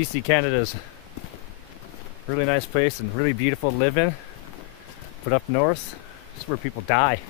BC Canada's really nice place and really beautiful to live in. But up north, it's where people die.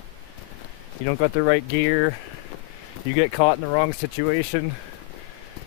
You don't got the right gear, you get caught in the wrong situation,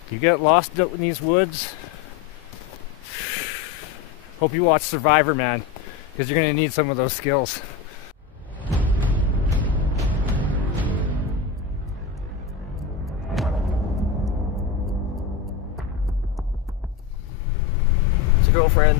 you get lost in these woods. Hope you watch Survivorman, because you're gonna need some of those skills. Girlfriend.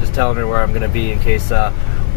Just telling her where I'm gonna be in case uh,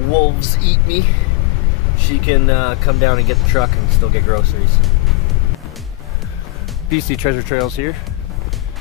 wolves eat me. She can uh, come down and get the truck and still get groceries. BC Treasure Trails here.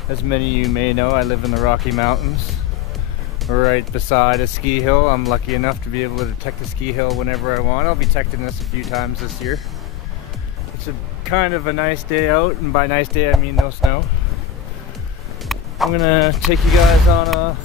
As many of you may know, I live in the Rocky Mountains, right beside a ski hill. I'm lucky enough to be able to detect a ski hill whenever I want. I'll be detecting this a few times this year. It's a kind of a nice day out, and by nice day I mean no snow. I'm gonna take you guys on a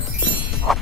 on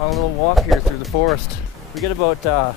a little walk here through the forest. We get about uh,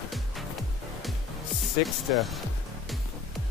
six to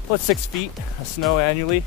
about six feet of snow annually,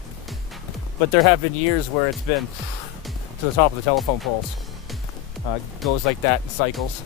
but there have been years where it's been to the top of the telephone poles. Uh, goes like that in cycles.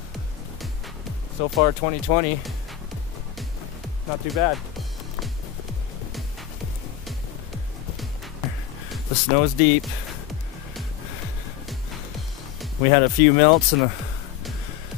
So far, 2020, not too bad. The snow's deep. We had a few melts and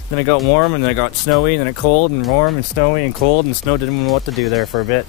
then it got warm and then it got snowy and then it cold and warm and snowy and cold and snow didn't know what to do there for a bit.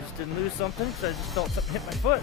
Just didn't lose something because I just felt something hit my foot.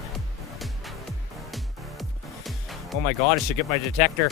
Oh my god, I should get my detector.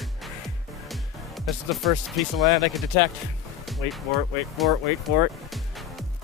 This is the first piece of land I can detect. Wait for it, wait for it, wait for it.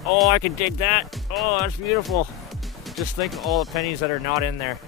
Oh, I can dig that. Oh, that's beautiful. Just think of all the pennies that are not in there.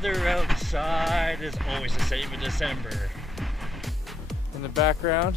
Weather outside is always the same in December. In the background,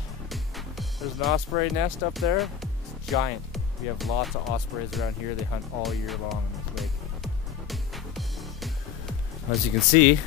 there's an osprey nest up there. It's giant. We have lots of ospreys around here. They hunt all year long in this lake. As you can see,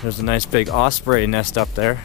there's a nice big osprey nest up there.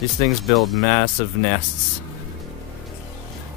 These things build massive nests.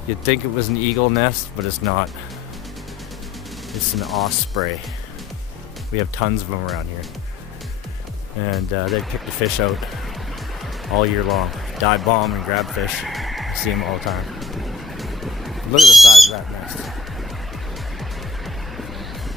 You'd think it was an eagle nest, but it's not. It's an osprey. We have tons of them around here. And uh, they pick the fish out all year long. Dive bomb and grab fish. I see them all the time. Look at the size of that nest.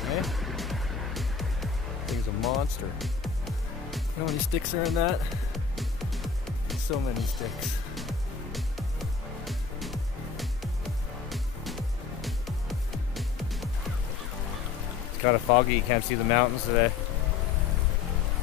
Okay. Thing's a monster. You know how many sticks are in that? So many sticks. Kind of foggy. You can't see the mountains today.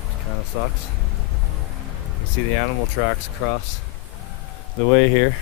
Which kind of sucks. You can see the animal tracks across the way here.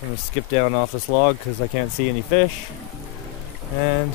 I'm gonna skip down off this log because I can't see any fish. And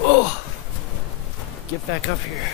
oh, get back up here.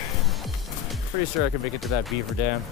Pretty sure I can make it to that beaver dam.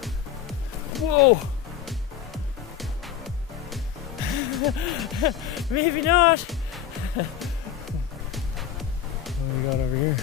Whoa! Maybe not. what do we got over here?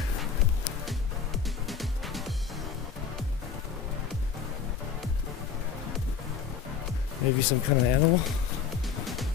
Maybe some kind of animal?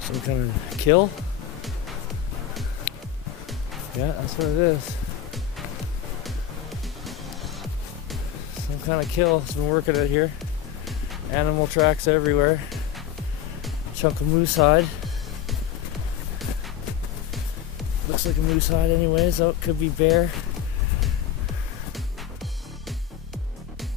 Some kind of kill? Yeah, that's what it is. Some kind of kill has been working it here. Animal tracks everywhere. Chunk of moose hide. Looks like a moose hide anyways. Oh, it could be bear.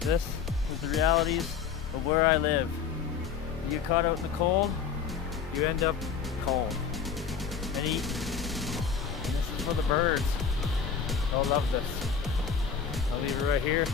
This is the realities of where I live. You get caught out in the cold, you end up cold and eat. And this is for the birds. They'll love this. I'll leave it right here.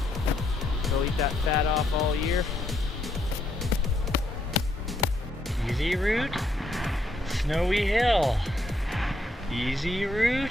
They'll eat that fat off all year. Easy route, Snowy Hill. Easy route,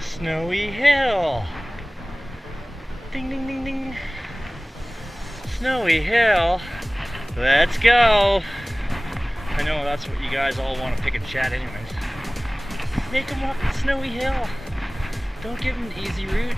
Snowy Hill. Ding ding ding ding. Snowy Hill. Let's go. I know that's what you guys all want to pick and chat anyways. Make him walk the Snowy Hill. Don't give him an easy route.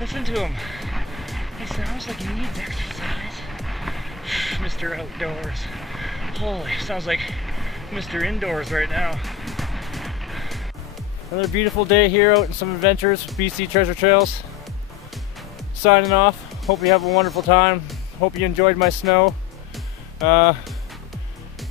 Listen to him. He sounds like he needs exercise. Mr. Outdoors. Holy, sounds like Mr. Indoors right now. Another beautiful day here out in some adventures, BC Treasure Trails. Signing off. Hope you have a wonderful time. Hope you enjoyed my snow. Uh,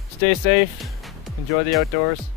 stay safe. Enjoy the outdoors.